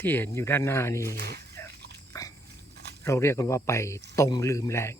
ที่เห็นอยู่ด้านหน้านี่เราเรียกกันว่าไปตรงลืมแรง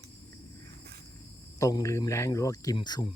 ตรงลืมแรงหรือว่ากิมซุง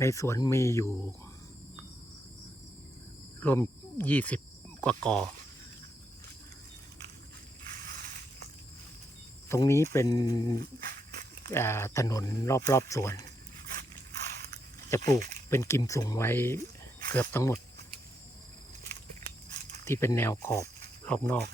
ในสวนมีอยู่ รวมยี่สิบกว่ากอ ตรงนี้เป็นถนนรอบๆสวน จะปลูกเป็นกิมซุงไว้เกือบทั้งหมด ที่เป็นแนวขอบรอบนอก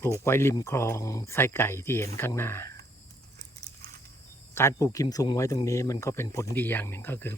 ปลูกไว้ริมคลองไส้ไก่ที่เห็นข้างหน้า การปลูกกิมซุงไว้ตรงนี้มันก็เป็นผลดีอย่างหนึ่งก็คือ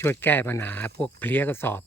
ช่วยแก้ปัญหาพวกเพลี้ยกระสอบ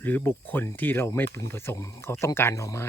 หรือบุคคลที่เราไม่พึงประสงค์ เขาต้องการหน่อไม้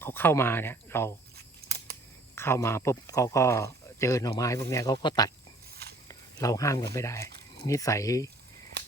เขาเข้ามาเนี่ย เราเข้ามาปุ๊บเขาก็เจอหน่อไม้พวกนี้เขาก็ตัด เราห้ามกันไม่ได้ นิสัย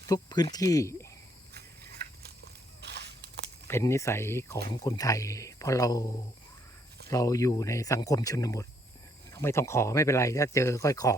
ทุกพื้นที่ เป็นนิสัยของคนไทย เพราะเราเราอยู่ในสังคมชนบท ไม่ต้องขอไม่เป็นไร ถ้าเจอค่อยขอ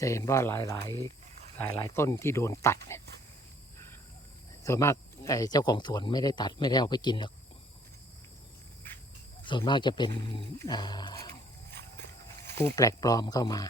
จะเห็นว่าหลายหลายหลายหลายต้นที่โดนตัดเนี่ยส่วนมากไอ้เจ้าของสวนไม่ได้ตัดไม่ได้เอาไปกินหรอกส่วนมากจะเป็นผู้แปลกปลอมเข้ามา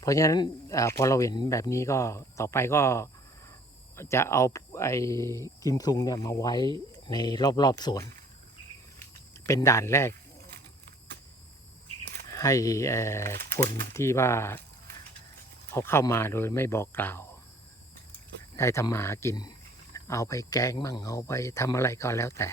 เพราะฉะนั้นอพอเราเห็นแบบนี้ก็ต่อไปก็จะเอาไอ้กิมซุงเนี่ยมาไว้ในรอบๆสวน เป็นด่านแรก ให้คนที่ว่าเขาเข้ามาโดยไม่บอกกล่าว ได้ทำมากิน เอาไปแกงมั่งเอาไปทำอะไรก็แล้วแต่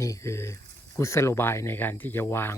นี่คือกุศโลบายในการที่จะวาง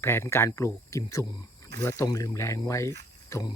แผนการปลูกกิมซุง หรือว่าตรงลืมแรงไว้ตรง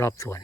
รอบสวน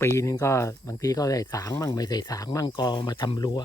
ปีนึงก็บางทีก็ได้สางมั่งไม่ได้สางมั่งก็มาทำรั้ว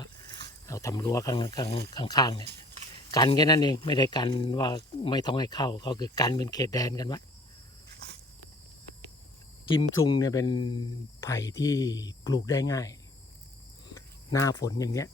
เราทำรั้วข้างข้างข้างข้างเนี่ยกันแค่นั้นเองไม่ได้กันว่าไม่ต้องให้เข้าก็คือกันเป็นเขตแดนกันไว้กิมซุงเนี่ยเป็นไผ่ที่ปลูกได้ง่าย หน้าฝนอย่างเนี้ย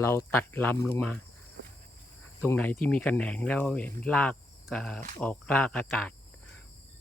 เราตัดลำลงมา ตรงไหนที่มีกระแหนงแล้วเห็นรากออกรากอากาศ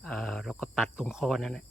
เอ่อเราก็ตัดตรงข้อนั้นแหละ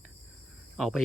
เอาไป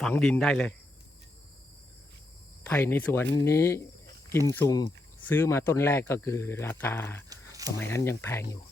ฝังดินได้เลย ไผ่ในสวนนี้กิมซุงซื้อมาต้นแรกก็คือราคาสมัยนั้นยังแพงอยู่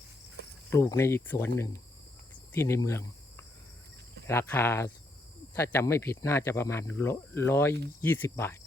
ปลูกในอีกสวนหนึ่งที่ในเมือง ราคาถ้าจำไม่ผิดน่าจะประมาณร้อยยี่สิบบาท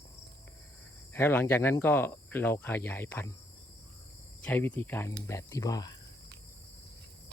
แล้วหลังจากนั้นก็เราขยายพันธุ์ ใช้วิธีการแบบที่ว่า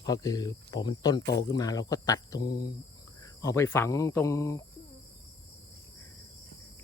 ก็คือพอมันต้นโตขึ้นมา เราก็ตัดตรง เอาไปฝังตรง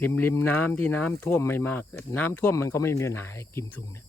ริมริมน้ำที่น้ำท่วมไม่มาก น้ำท่วมมันก็ไม่มีปัญหากิมซุงเนี่ย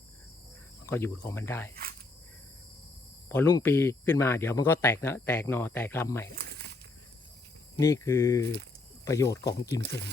มันก็อยู่ของมันได้ พอรุ่งปีขึ้นมา เดี๋ยวมันก็แตกนะแตกหนอแตกลำใหม่ นี่คือประโยชน์ของกิมซุง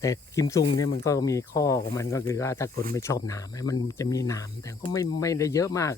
แต่กิมซุงเนี่ยมันก็มีข้อของมันก็คือว่าถ้าคนไม่ชอบหนามมันจะมีหนามแต่ก็ไม่ไม่ได้เยอะมาก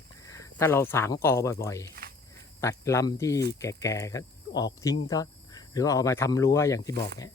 ถ้าเราสางกอบ่อยๆ ตัดลำที่แก่ๆก็ออกทิ้งซะหรือเอามาทำรั้วอย่างที่บอกเนี่ย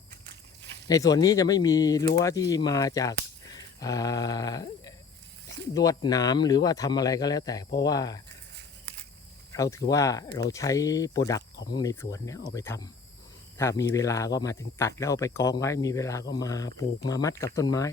ในส่วนนี้จะไม่มีรั้วที่มาจากอ่าลวดหนามหรือว่าทำอะไรก็แล้วแต่ เพราะว่าเราถือว่าเราใช้โปรดักต์ของในสวนเนี่ยเอาไปทำ ถ้ามีเวลาก็มาถึงตัดแล้วเอาไปกองไว้ มีเวลาก็มาปลูกมามัดกับต้นไม้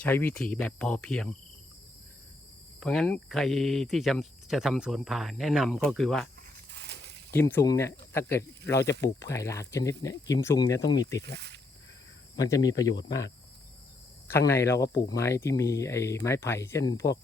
ใช้วิถีแบบพอเพียง เพราะงั้นใครที่จะจะทำสวนผ่านแนะนำก็คือว่ากิมซุงเนี่ย ถ้าเกิดเราจะปลูกไผ่หลากชนิดเนี่ยกิมซุงเนี่ยต้องมีติดไว้มันจะมีประโยชน์มาก ข้างในเราก็ปลูกไม้ที่มีไอ้ไม้ไผ่ เช่นพวก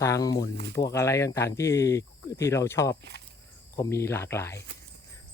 ซางหมุนพวกอะไรต่างๆที่ที่เราชอบ ก็มีหลากหลาย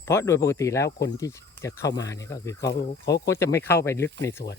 เพราะโดยปกติแล้วคนที่จะเข้ามาเนี่ยก็คือเขาเขาก็จะไม่เข้าไปลึกในสวน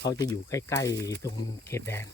เขาจะอยู่ใกล้ๆตรงเขตแดน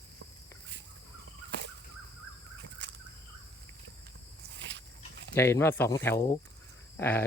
จะเห็นว่าสองแถว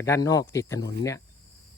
ด้านนอกติดถนนเนี่ย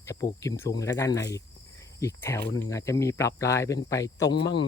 จะปลูกกิมซุงและด้านในอีกอีกแถวหนึ่งอาจจะมีปรับลายเป็นไปตรงมั่ง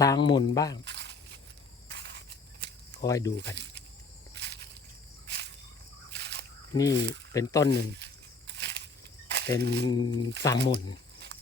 สร้างมุนบ้าง คอยดูกัน นี่เป็นต้นหนึ่ง เป็นสางมน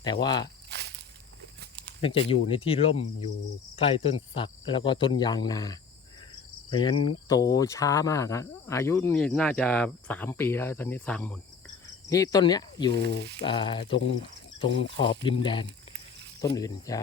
แต่ว่าเนื่องจากอยู่ในที่ร่มอยู่ใกล้ต้นสักแล้วก็ต้นยางนา เพราะฉะนั้นโตช้ามากอะอายุนี่น่าจะสามปีแล้วตอนนี้สางหมดนี่ต้นเนี้ยอยู่ตรงตรงขอบริมแดน ต้นอื่นจะ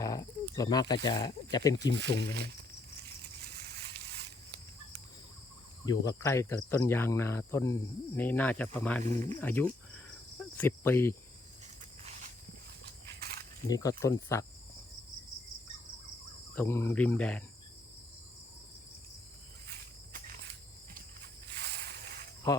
ส่วนมากก็จะจะเป็นกิมซุงนะ อยู่กับใกล้กับต้นยางนาต้นนี้น่าจะประมาณอายุสิบปี นี่ก็ต้นสัก ตรงริมแดนก็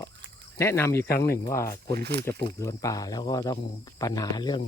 แนะนำอีกครั้งหนึ่งว่าคนที่จะปลูกสวนป่า แล้วก็ต้องปัญหาเรื่อง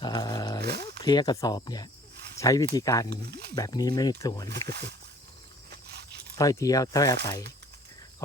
เอเพลี้ยกระสอบเนี่ย ใช้วิธีการแบบนี้ไม่สวนลิขสิทธิ์ถ้อยเทียวถ้อยอาศัย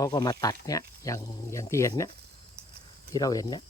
เขาก็มาตัดเนี่ยอย่างอย่างที่เห็นเนี่ยที่เราเห็นเนี่ย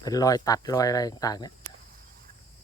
เป็นรอยตัดรอยอะไรต่างเนี่ย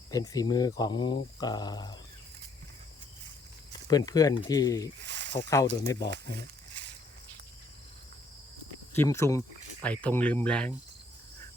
เป็นฝีมือของเพื่อนเพื่อนที่เขาเข้าโดยไม่บอกนะกิมซุงไปตรงลืมแรง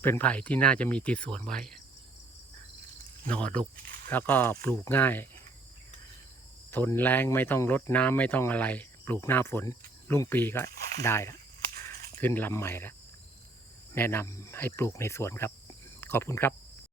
เป็นไผ่ที่น่าจะมีติดสวนไว้ หน่อดุกแล้วก็ปลูกง่าย ทนแรงไม่ต้องรดน้ำไม่ต้องอะไร ปลูกหน้าฝน รุ่งปีก็ได้ละขึ้นลำใหม่แล้วแนะนำให้ปลูกในสวนครับ ขอบคุณครับ